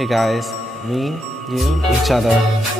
Hey guys, me, you, each other.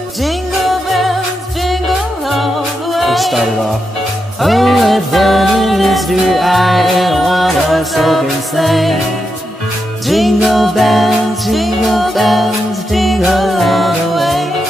Jingle bells, jingle all the way. We started off. Oh, what fun it is to ride in a one-horse open sleigh. Jingle bells, jingle bells, jingle all the way.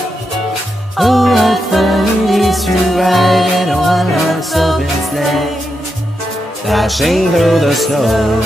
Oh, what fun it is to ride in a one-horse open sleigh. Dashing through the snow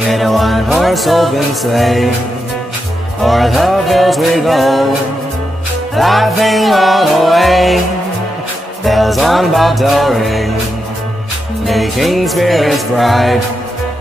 in a one horse open sleigh. O'er the fields we go, laughing all the way. Bells on bobtail ring, making spirits bright.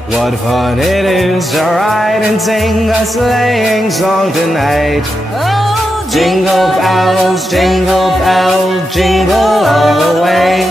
What fun it is to ride and sing a sleighing song tonight. Oh, Jingle bells, jingle bells, jingle all the way.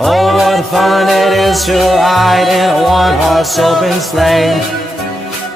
Oh, what fun it is to ride in a one-horse open sleigh.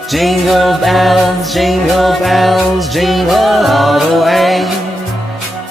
Jingle bells, jingle bells, jingle all the way.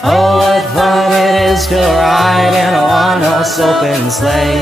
Oh, what fun it is to ride in a one-horse open sleigh.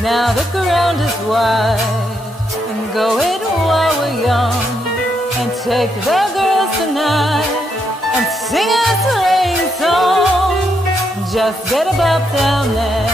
Now the ground is wide and go it while we're young and take the girls tonight and sing a sleighing song. Just get a bob down there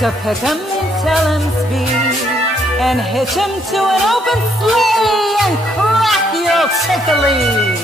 to pick 'em and tell speed and hitch to an open sleigh and crack the lead.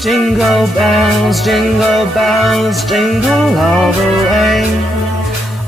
Jingle bells, jingle bells, jingle all the way.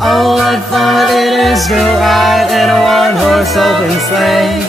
Oh, what fun it is to ride in a one-horse open sleigh.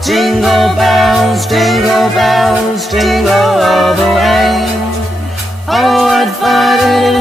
Jingle bells, jingle bells, jingle all the way. Oh,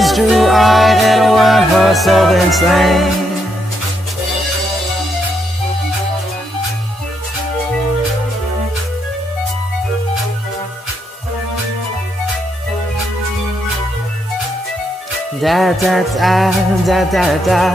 what fun it is to ride in a one-horse open sleigh. Da da da da da da da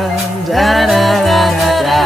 da da da da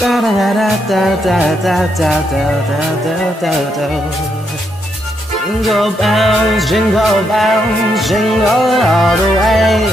Da da da da da da da da da da da da Jingle bells, jingle bells, jingle all the way.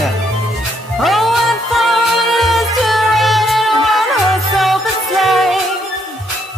Oh, what fun it is to ride in a one-horse open sleigh.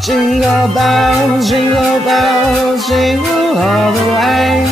Jingle bells, jingle bells, jingle all the way.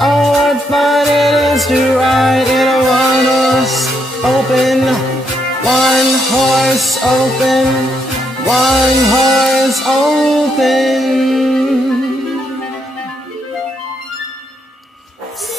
Oh, what fun it is to ride in a one horse open, one horse open, one horse open.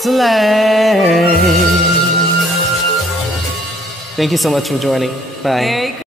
Sleigh. Thank you so much for joining. Bye.